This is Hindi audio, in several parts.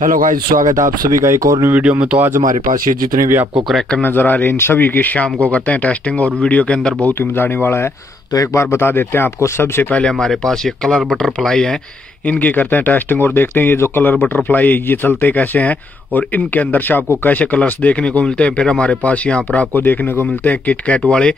हेलो गाइस स्वागत है आप सभी का एक और न्यू वीडियो में। तो आज हमारे पास ये जितने भी आपको क्रैकर नज़र आ रहे हैं, इन सभी की शाम को करते हैं टेस्टिंग और वीडियो के अंदर बहुत ही मज़ा आने वाला है। तो एक बार बता देते हैं आपको, सबसे पहले हमारे पास ये कलर बटरफ्लाई है। इनकी करते हैं टेस्टिंग और देखते हैं ये जो कलर बटरफ्लाई है, ये चलते कैसे हैं और इनके अंदर से आपको कैसे कलर्स देखने को मिलते हैं। फिर हमारे पास यहाँ पर आपको देखने को मिलते हैं किटकैट वाले।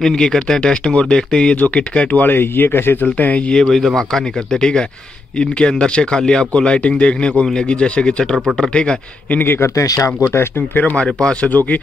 इनकी करते हैं टेस्टिंग और देखते हैं ये जो किटकैट वाले ये कैसे चलते हैं, ये भाई धमाका नहीं करते, ठीक है? इनके अंदर से खाली आपको लाइटिंग देखने को मिलेगी, जैसे कि चटर पटर ठीक है? इनकी करते हैं शाम को टेस्टिंग फिर हमारे पास है जो कि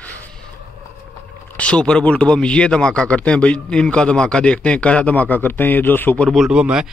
सुपर बुलट बम ये धमाका करते हैं भाई, इनका धमाका देखते हैं, कैसा धमाका करते हैं, ये जो सुपर बुलट बम है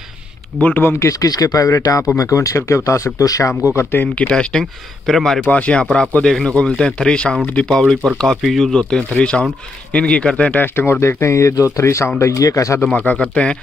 बुल्ट बम किस किस के फेवरेट हैं, आप हमें कमेंट्स करके बता सकते हो। शाम को करते हैं इनकी टेस्टिंग फिर हमारे पास यहाँ पर आपको देखने को मिलते हैं थ्री साउंड दीपावली पर काफ़ी यूज़ होते हैं थ्री साउंड इनकी करते हैं टेस्टिंग और देखते हैं ये जो थ्री साउंड है, ये कैसा धमाका करते हैं।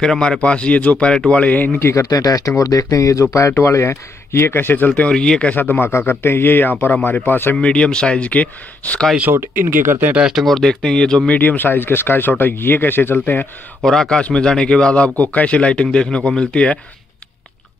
फिर हमारे पास ये जो पैरेट वाले हैं, इनकी करते हैं टेस्टिंग और देखते हैं ये जो पैरेट वाले हैं, ये कैसे चलते हैं और ये कैसा धमाका करते हैं, ये यहाँ पर हमारे पास है मीडियम साइज़ के स्काई शॉट इनकी करते हैं टेस्टिंग और देखते हैं ये जो मीडियम साइज़ के स्काई शॉट है, ये कैसे चलते हैं और आकाश में जाने के बाद आपको कैसी लाइटिंग देखने को मिलती है।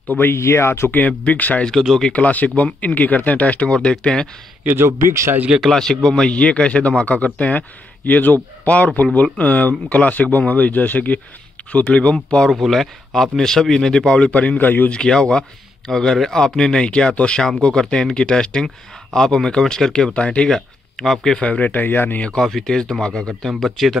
तो भाई ये आ चुके हैं बिग साइज़ के जो कि क्लासिक बम इनकी करते हैं टेस्टिंग और देखते हैं ये जो बिग साइज़ के क्लासिक बम है, ये कैसे धमाका करते हैं, ये जो पावरफुल क्लासिक बम है भाई, जैसे कि सूतली बम पावरफुल है। आपने सभी ने दीपावली पर इनका यूज़ किया होगा। अगर आपने नहीं किया तो शाम को करते हैं इनकी टेस्टिंग। आप हमें कमेंट्स करके बताएँ, ठीक है? आपके फेवरेट है या नहीं है? काफ़ी तेज़ धमाका करते हैं। बच्चे तो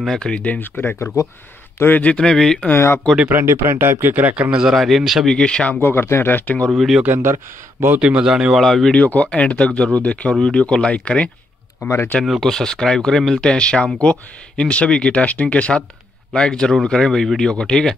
नए खरीदे इस क्रैकर को। तो ये जितने भी आपको डिफरेंट डिफरेंट टाइप के क्रैकर नज़र आ रहे हैं, इन सभी की शाम को करते हैं टेस्टिंग और वीडियो के अंदर। बहुत ही मज़ा आने वाला वीडियो को एंड तक ज़रूर देखें और वीडियो को लाइक करें। हमारे चैनल को सब्सक्राइब करें। मिलते हैं शाम को इन सभी की टेस्टिंग के साथ। लाइक ज़रूर करें भाई वीडियो को, ठीक है?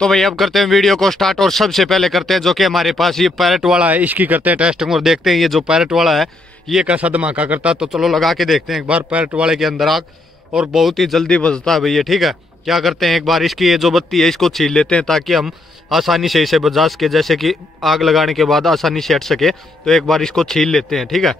तो भाई अब करते हैं वीडियो को स्टार्ट और सबसे पहले करते हैं जो कि हमारे पास ये पैरेट वाला है, इसकी करते हैं टेस्टिंग और देखते हैं ये जो पैरेट वाला है, ये कैसा धमाका करता है। तो चलो लगा के देखते हैं एक बार पैरेट वाले के अंदर आग और बहुत ही जल्दी बजता है भैया, ठीक है? क्या करते हैं एक बार इसकी ये जो बत्ती है, इसको छीन लेते हैं ताकि हम आसानी से इसे बजा सके, जैसे कि आग लगाने के बाद आसानी से हट सके। तो एक बार इसको छीन लेते हैं, ठीक है?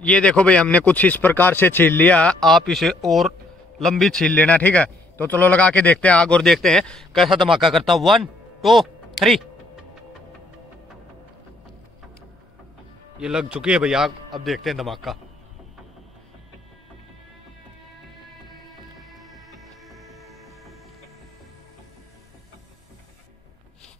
ये देखो भाई, हमने कुछ इस प्रकार से छील लिया। आप इसे और लंबी छील लेना, ठीक है? तो चलो लगा के देखते हैं आग और देखते हैं कैसा धमाका करता वन टू थ्री ये लग चुकी है भाई आग। अब देखते हैं धमाका।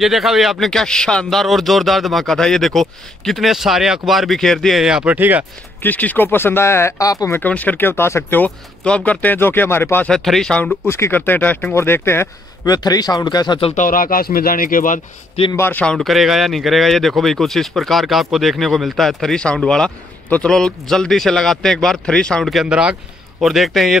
ये देखा भाई, आपने क्या शानदार और जोरदार धमाका था। ये देखो, कितने सारे अखबार भी खेर दिए हैं यहाँ पर, ठीक है? किस किस को पसंद आया है, आप हमें कमेंट्स करके बता सकते हो। तो अब करते हैं जो कि हमारे पास है थ्री साउंड उसकी करते हैं टेस्टिंग और देखते हैं वे थ्री साउंड कैसा चलता है और आकाश में जाने के बाद तीन बार साउंड करेगा या नहीं करेगा। ये देखो भाई, कुछ इस प्रकार का आपको देखने को मिलता है थ्री साउंड वाला। तो चलो, जल्दी से लगाते हैं एक बार थ्री साउंड के अंदर आग और देखते हैं ये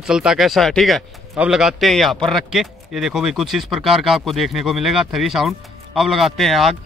चलता कैसा है, ठीक है? अब लगाते हैं यहाँ पर रख के। ये देखो भाई, कुछ इस प्रकार का आपको देखने को मिलेगा थ्री साउंड अब लगाते हैं आग।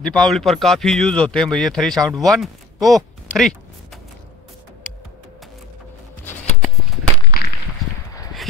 दीपावली पर काफ़ी यूज़ होते हैं भैया three sound one two three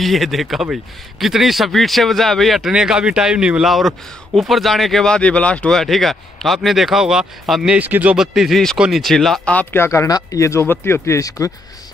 ये देखा भाई, कितनी स्पीड से बजा है भाई, हटने का भी टाइम नहीं मिला और ऊपर जाने के बाद ही ब्लास्ट हुआ है, ठीक है? आपने देखा होगा, हमने इसकी जो बत्ती थी, इसको नहीं छीला। आप क्या करना, ये जो बत्ती होती है, इसको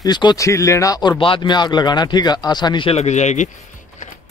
इसको छील लेना और बाद में आग लगाना, ठीक है? आसानी से लग जाएगी।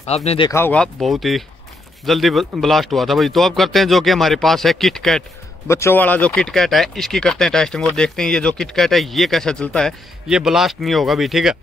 आपने देखा होगा, बहुत ही जल्दी ब्लास्ट हुआ था भाई। तो अब करते हैं जो कि हमारे पास है किट कैट बच्चों वाला जो किट कैट है, इसकी करते हैं टेस्टिंग और देखते हैं ये जो किट कैट है, ये कैसा चलता है। ये ब्लास्ट नहीं होगा भाई, ठीक है?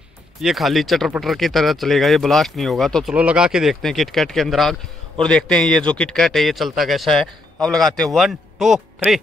ये खाली चटर पटर की तरह चलेगा, ये ब्लास्ट नहीं होगा। तो चलो लगा के देखते हैं किट कैट के अंदर आग और देखते हैं ये जो किट कैट है, ये चलता कैसा है। अब लगाते हैं वन टू थ्री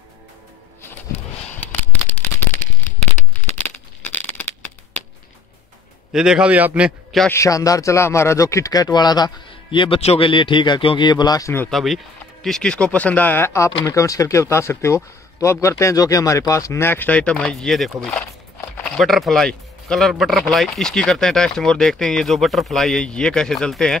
ये देखा भाई आपने, क्या शानदार चला हमारा जो किटकैट वाला था। ये बच्चों के लिए ठीक है, क्योंकि ये ब्लास्ट नहीं होता भाई। किस किस को पसंद आया है, आप हमें कमेंट्स करके बता सकते हो। तो अब करते हैं जो कि हमारे पास नेक्स्ट आइटम है, ये देखो भाई। बटरफ्लाई कलर बटरफ्लाई इसकी करते हैं टेस्ट और देखते हैं ये जो बटरफ्लाई है, ये कैसे चलते हैं।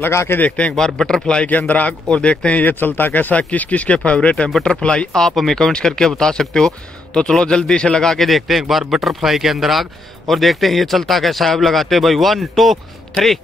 लगा के देखते हैं एक बार बटरफ्लाई के अंदर आग और देखते हैं ये चलता कैसा किस किस के फेवरेट है। बटरफ्लाई आप हमें कमेंट्स करके बता सकते हो। तो चलो जल्दी से लगा के देखते हैं एक बार बटरफ्लाई के अंदर आग और देखते हैं ये चलता कैसा है। अब लगाते हैं भाई वन टू थ्री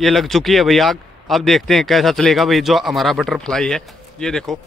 ये लग चुकी है भाई आग। अब देखते हैं कैसा चलेगा भाई, जो हमारा बटरफ्लाई है। ये देखो।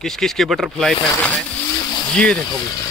किस किस के बटरफ्लाई फेवरेट है। ये देखो भाई।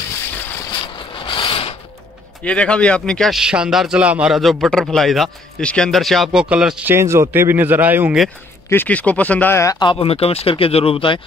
ये देखा भी आपने क्या शानदार चला हमारा जो बटरफ्लाई था। इसके अंदर से आपको कलर चेंज होते भी नज़र आए होंगे। किस किस को पसंद आया है, आप हमें कमेंट्स करके ज़रूर बताएँ।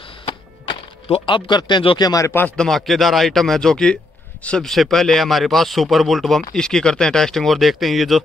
तो अब करते हैं जो कि हमारे पास धमाकेदार आइटम है, जो कि सबसे पहले हमारे पास सुपर बुल्ट बम इसकी करते हैं टेस्टिंग और देखते हैं ये जो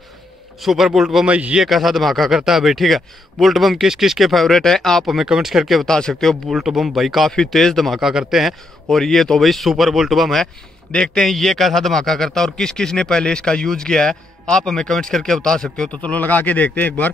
सुपर बुल्ट बम है ये कैसा धमाका करता है भाई, ठीक है? बुल्ट बम किस किस के फेवरेट है? आप हमें कमेंट्स करके बता सकते हो। बुल्ट बम भाई काफ़ी तेज़ धमाका करते हैं। और ये तो भाई सुपर बुल्ट बम है। देखते हैं ये कैसा धमाका करता है और किस किस ने पहले इसका यूज़ किया है। आप हमें कमेंट्स करके बता सकते हो। तो चलो लगा के देखते हैं एक बार।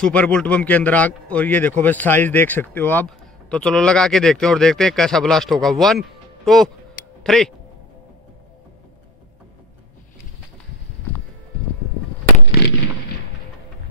सुपर बुल्ट बम के अंदर आग और ये देखो बस साइज़ देख सकते हो आप। तो चलो लगा के देखते हैं और देखते हैं कैसा ब्लास्ट होगा। वन टू थ्री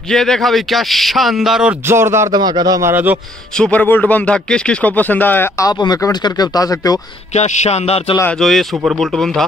ये देखा भाई क्या शानदार और जोरदार धमाका था हमारा जो सुपर बुल्ट बम था। किस किस को पसंद आया? है आप हमें कमेंट्स करके बता सकते हो क्या शानदार चला है जो ये सुपर बुल्ट बम था।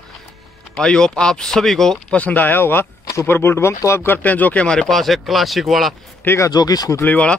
आई होप आप सभी को पसंद आया होगा सुपर बुल्ट बम। तो अब करते हैं जो कि हमारे पास है क्लासिक वाला, ठीक है? जो कि स्कूतली वाला।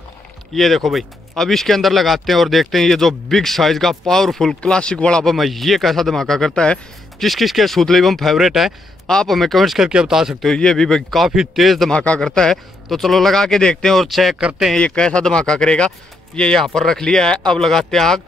ये देखो भाई, अब इसके अंदर लगाते हैं और देखते हैं ये जो बिग साइज़ का पावरफुल क्लासिक वाला बम है, ये कैसा धमाका करता है? किस किस के सूतली बम फेवरेट है, आप हमें कमेंट्स करके बता सकते हो। ये भी भाई काफ़ी तेज़ धमाका करता है। तो चलो लगा के देखते हैं और चेक करते हैं ये कैसा धमाका करेगा। ये यहाँ पर रख लिया है। अब लगाते हैं आग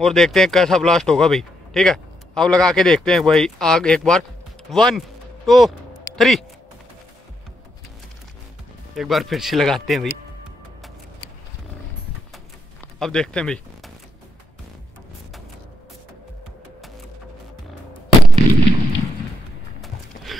और देखते हैं कैसा ब्लास्ट होगा भाई। ठीक है? अब लगा के देखते हैं भाई आग एक बार। वन टू थ्री एक बार फिर से लगाते हैं भाई। अब देखते हैं भाई।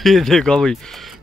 ये देखा भाई,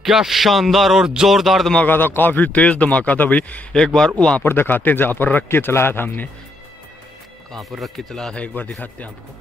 क्या शानदार और जोरदार धमाका था, काफ़ी तेज धमाका था भाई। एक बार वहाँ पर दिखाते हैं, जहाँ पर रख के चलाया था हमने। कहाँ पर रख के चलाया था, एक बार दिखाते हैं आपको।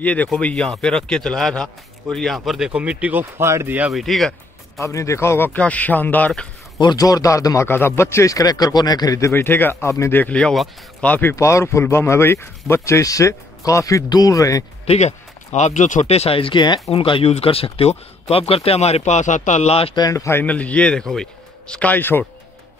ये देखो भाई, यहाँ पे रख के चलाया था, और यहाँ पर देखो मिट्टी को फाड़ दिया भाई, ठीक है? आपने देखा होगा क्या शानदार और जोरदार धमाका था। बच्चे इस क्रैकर को नहीं खरीदे भाई, ठीक है? आपने देख लिया होगा, काफ़ी पावरफुल बम है भाई। बच्चे इससे काफ़ी दूर रहे, ठीक है? आप जो छोटे साइज़ के हैं उनका यूज़ कर सकते हो। तो अब करते हैं हमारे पास आता लास्ट एंड फाइनल ये देखो भाई स्काई शॉट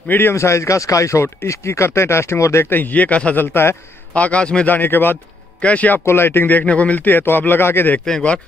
मीडियम साइज़ का स्काई शॉट इसकी करते हैं टेस्टिंग और देखते हैं ये कैसा चलता है। आकाश में जाने के बाद कैसी आपको लाइटिंग देखने को मिलती है तो आप लगा के देखते हैं एक बार।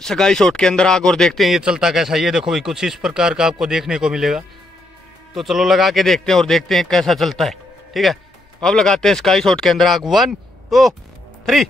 स्काई शॉट के अंदर आग और देखते हैं ये चलता कैसा ये देखो भाई कुछ इस प्रकार का आपको देखने को मिलेगा। तो चलो लगा के देखते हैं और देखते हैं कैसा चलता है। ठीक है? अब लगाते हैं स्काई शॉट के अंदर आग। वन टू तो, थ्री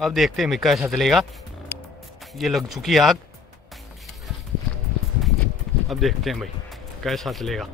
अब देखते हैं मिक्का ऐसा चलेगा। ये लग चुकी है आग। अब देखते हैं भाई कैसा चलेगा।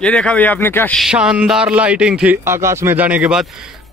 ये देखा भैया, आपने क्या शानदार लाइटिंग थी आकाश में जाने के बाद।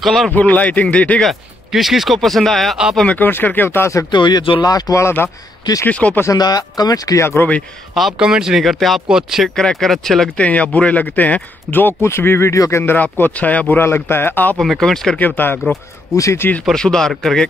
कलरफुल लाइटिंग थी, ठीक है? किस किस को पसंद आया, आप हमें कमेंट्स करके बता सकते हो, ये जो लास्ट वाला था, किस किस को पसंद आया कमेंट्स किया करो भाई। आप कमेंट्स नहीं करते, आपको अच्छे क्रैकर अच्छे लगते हैं या बुरे लगते हैं, जो कुछ भी वीडियो के अंदर आपको अच्छा या बुरा लगता है, आप हमें कमेंट्स करके बताया करो। उसी चीज़ पर सुधार करके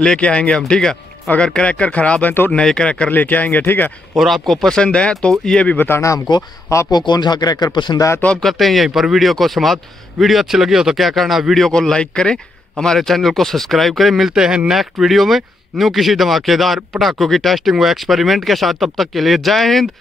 लेके आएँगे हम, ठीक है? अगर क्रैकर खराब है तो नए क्रैकर लेके आएँगे, ठीक है? और आपको पसंद है तो ये भी बताना हमको, आपको कौन सा क्रैकर पसंद आया? तो अब करते हैं यहीं पर वीडियो को समाप्त। वीडियो अच्छी लगी हो तो क्या करना वीडियो को लाइक करें हमारे चैनल को सब्सक्राइब करें। मिलते हैं नेक्स्ट वीडियो में। न्यू किसी धमाकेदार पटाखों की टेस्टिंग व एक्सपेरिमेंट के साथ। तब तक के लिए जय हिंद,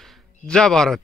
जय भारत।